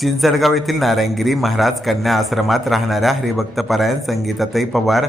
चिंचडगाव येथील नारायणगिरी महाराज कन्या आश्रमात राहणाऱ्या हरिभक्तपरायण संगीताताई पवार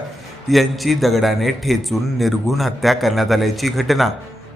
यांची दगडाने ठेचून निर्घुण हत्या करण्यात आल्याची घटना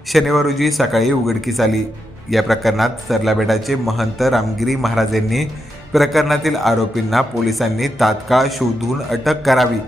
शनिवार रोजी सकाळी उघडकीस आली. या प्रकरणात सरलाबेटाचे महंत रामगिरी महाराज यांनी प्रकरणातील आरोपींना पोलिसांनी तात्काळ शोधून अटक करावी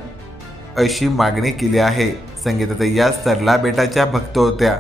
अशी मागणी केली आहे. संगीताताई या सरला बेटाच्या भक्त होत्या.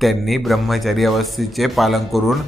त्यांनी ब्रह्मचारी अवस्थेचे पालन करून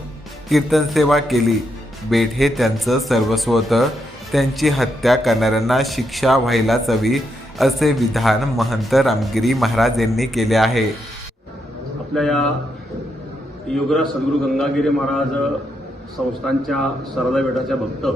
कीर्तन सेवा केली. बेट हे त्यांचं सर्वस्व होतं. त्यांची हत्या करणाऱ्यांना शिक्षा व्हायलाच हवी असे विधान महंत रामगिरी महाराज यांनी केले आहे. आपल्या या योगराज सद्गुरू गंगागिरी महाराज संस्थांच्या सरदा बेटाच्या भक्त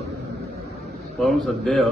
परम सध्य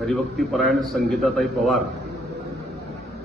हरिभक्तीपरायण संगीताताई पवार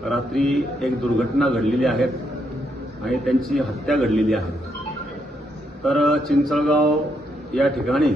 रात्री एक दुर्घटना घडलेली आहे आणि त्यांची हत्या घडलेली आहे. तर चिंचळगाव या ठिकाणी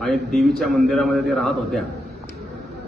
आणि देवीच्या मंदिरामध्ये ते राहत होत्या.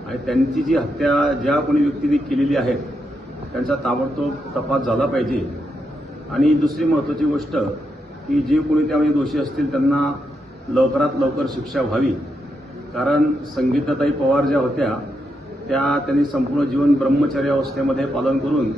आणि त्यांची जी हत्या ज्या कोणी व्यक्तीने केलेली आहे त्यांचा ताबडतोब तपास झाला पाहिजे. आणि दुसरी महत्त्वाची गोष्ट की जे कोणी त्यामध्ये दोषी असतील त्यांना लवकरात लवकर शिक्षा व्हावी. कारण संगीताताई पवार ज्या होत्या त्या त्यांनी संपूर्ण जीवन ब्रह्मचर्य अवस्थेमध्ये पालन करून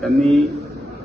त्यांनी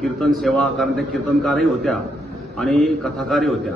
कीर्तन सेवा कारण त्या कीर्तनकारही होत्या आणि कथाकारही होत्या.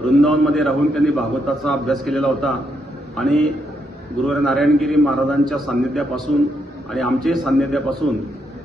वृंदावनमध्ये राहून त्यांनी भागवताचा अभ्यास केलेला होता. आणि गुरुवार नारायणगिरी महाराजांच्या सान्निध्यापासून आणि आमचे सान्निध्यापासून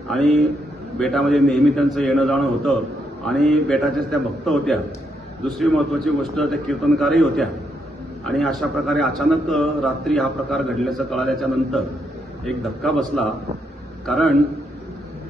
आणि बेटामध्ये नेहमी त्यांचं येणं जाणं होतं. आणि बेटाच्याच त्या भक्त होत्या. दुसरी महत्त्वाची गोष्ट त्या कीर्तनकारही होत्या. आणि अशा प्रकारे अचानक रात्री हा प्रकार घडल्याचं कळाल्याच्या नंतर एक धक्का बसला. कारण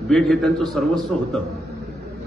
बेट हे त्यांचं सर्वस्व होतं.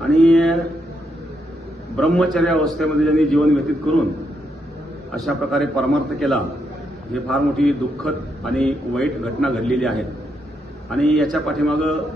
आणि ब्रह्मचर्य अवस्थेमध्ये त्यांनी जीवन व्यतीत करून अशा प्रकारे परमार्थ केला ही फार मोठी दुःखद आणि वाईट घटना घडलेली आहे आणि याच्या पाठीमागं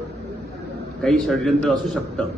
काही षडयंत्र असू शकतं.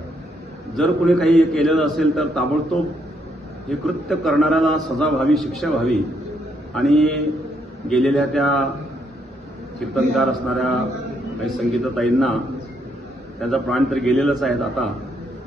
जर कोणी काही केलेलं असेल तर ताबडतोब हे कृत्य करणाऱ्याला सजा व्हावी शिक्षा व्हावी. आणि गेलेल्या त्या कीर्तनकार असणाऱ्या काही संगीतताईंना त्याचा प्राण तर गेलेलंच आहेत आता.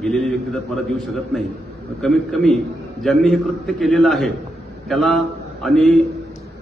गेलेली व्यक्ती तर परत येऊ शकत नाही. कमीत कमी ज्यांनी हे कृत्य केलेलं आहे त्याला आणि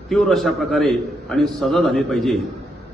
तीव्र अशा प्रकारे आणि सजा झाली पाहिजे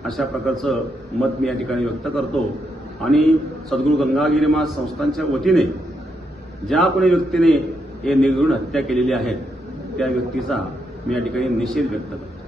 अशा प्रकारचं मत मी या ठिकाणी व्यक्त करतो. आणि सद्गुरू गंगागिरी महाराज संस्थांच्या वतीने ज्या कोणी व्यक्तीने हे निर्गुण हत्या केलेली आहे त्या व्यक्तीचा मी या ठिकाणी निषेध व्यक्त करतो.